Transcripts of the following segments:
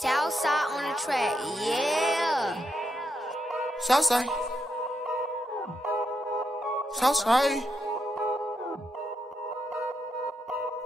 Southside on the track, yeah. Southside. Southside.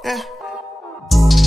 Yeah.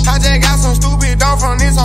I just got some stupid dough from this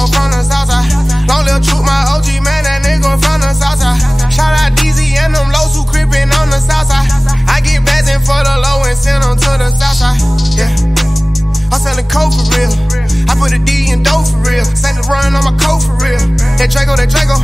That Draco, that Draco.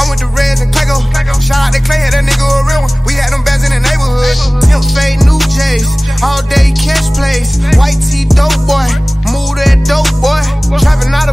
I'm with Derez and Clayco. Shout out to Clay, that nigga a real one. We had them bands in the neighborhood. Pimp fade, new J's. All day cash plays. White tee, dope boy. Move that dope boy. Trapping out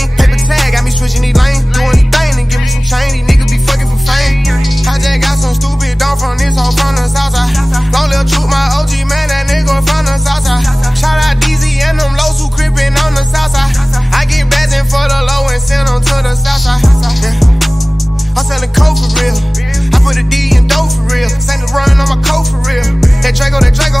put a D in dough for real. Saint Laurent on my coat for real. That Draco, that Draco.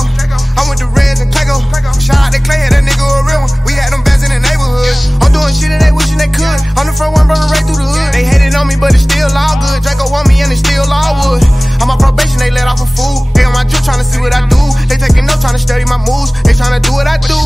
I'm with Derez and Clayco. Shout out to Clay, that nigga a real one. We had them bands in the neighborhood. I'm doing shit that they wishing they could. I'm the front one running right through the hood. They hated on me, but it's still all good. Draco want me and it's still all wood. I'm on probation, they let off a fool. They on my drip trying to see what I do. They taking notes, trying to study my moves. They trying to do what I do.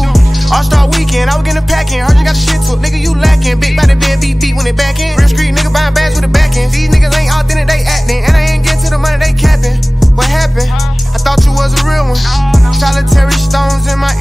All Star weekend, I was getting a packing. Heard you got the shit to it. Nigga, you lacking. Big body, bed, beat, beat when they back in.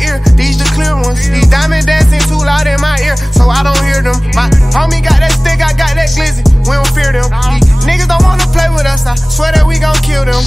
Ear, these the clear ones. These diamond dancing too loud in my ear, so I don't hear them. My homie got that stick, I got that glizzy. We don't fear them. These niggas don't wanna play with us, I swear that we gon' kill them.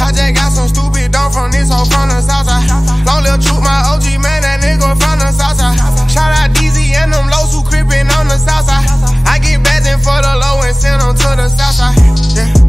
I just got some stupid dough from this hoe from the south side. Long little troop, my OG man, that nigga from the south side. Shout out Deezy and them lows who creepin' on the south side. I get in for the low and send them to the south side. Yeah.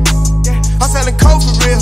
I'm selling coke for real.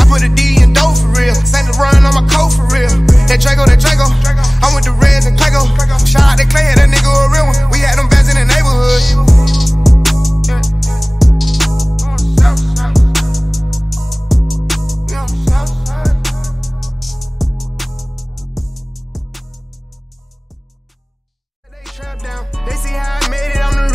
I put a D in dough for real. Saint Laurent on my coat for real. That Draco, that Draco. I'm with Derez and Clayco. Shout out to Clay, that nigga a real one. We had them bands in the neighborhood.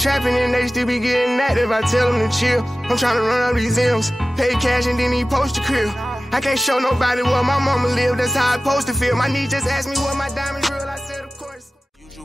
Trapping and they still be getting active. I tell them to chill. I'm trying to run up these M's. Pay cash and then he post a crib. I can't show nobody where my mama live. That's how I supposed to feel. My niece just asked me what my diamonds real. I said, of course.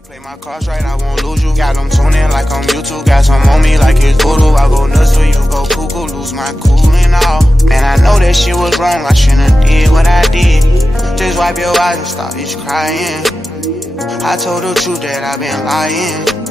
Play my cards right, I won't lose you. Got them tuning like I'm YouTube. Got some on me like it's voodoo. I go nuts for you, go cuckoo, lose my cool and all. Man, I know that shit was wrong. I shouldn't did what I did. Just wipe your eyes and stop this crying. I told the truth that I've been lying.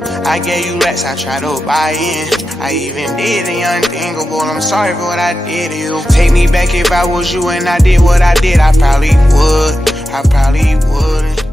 I gave you racks, I tried to buy in. I even did the unthinkable. I'm sorry for what I did to you. Take me back if I was you and I did what I did. I probably would. I probably wouldn't.